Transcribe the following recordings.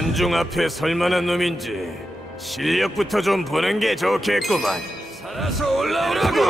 관중 앞에 설만한 놈인지 실력부터 좀 보는 게 좋겠구만. 살아서 올라오라고.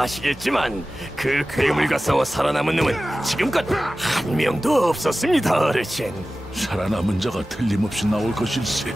아시겠지만 그 괴물과 싸워 살아남은 놈은 지금껏 한 명도 없었습니다, 어르신. 살아남은 자가 틀림없이 나올 것일세.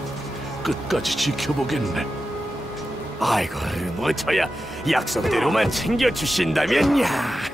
끝까지 지켜보겠네. 아이고, 뭐 저야 약속대로만 챙겨주신다면야.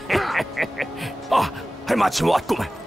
아, 마침 왔구만.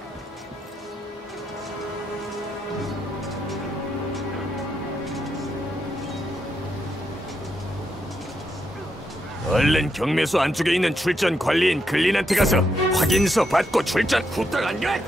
얼른 경매소 안쪽에 있는 출전 관리인 글린한테 가서 확인서 받고 출전 후딱 안 가?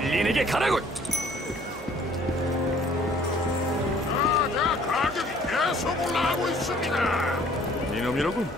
글린에게 가라고. 자, 가격이 계속 올라가고 있습니다. 이놈이로군.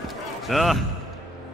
자,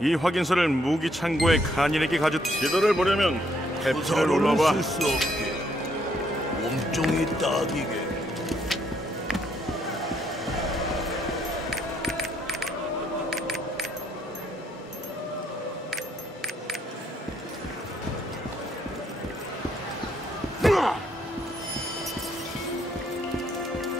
이 확인서를 무기 창고의 칸인에게 가져 지도를 보려면. 쓸수 없게. 몸종이 딱이게.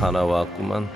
하나 왔구만.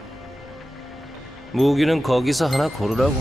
무기는 거기서 하나 고르라고.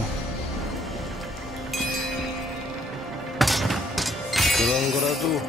그런 거라도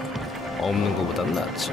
없는 거보단 낫지.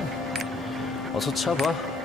어서 차봐.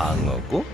방어구?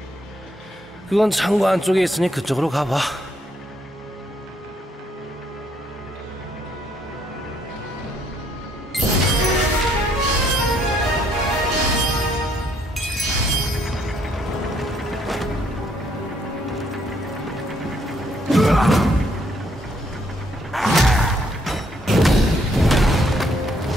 그건 창고 안쪽에 있으니 그쪽으로 가봐.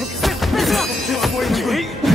别别说了抓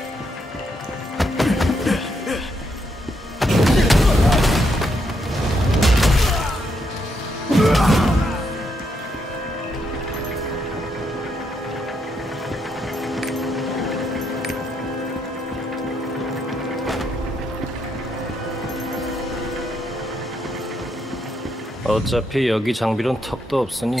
어차피 여기 장비론 턱도 없으니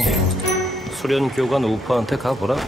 수련 교관 우퍼한테 가보라고.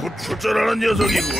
곧 출전하는 녀석이군.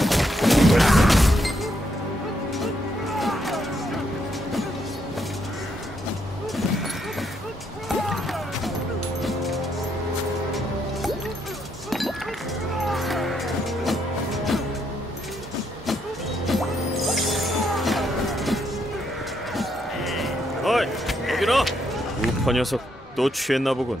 우퍼 녀석 또 취했나 보군.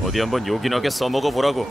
어디 한번 요긴하게 써먹어 보라고.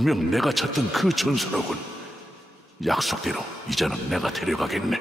분명 내가 찾던 그 전설하군. 약속대로 이제는 내가 데려가겠네.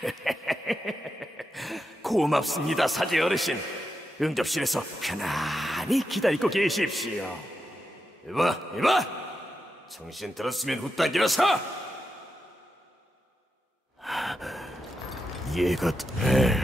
고맙습니다, 사제 어르신. 응접실에서 편안히 기다리고 계십시오. 이봐, 이봐! 정신 들었으면 후딱 일어서! 얘가, 에,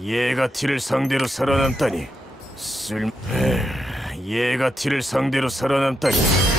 얘가 티를 상대로 살아남다니. 쓸, 에, 얘가 티를 상대로 살아남다니.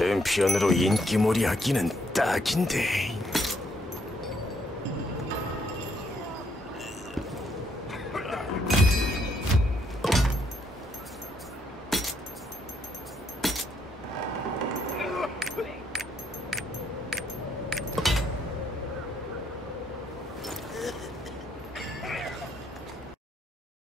챔피언으로 인기몰이 하기는 딱인데.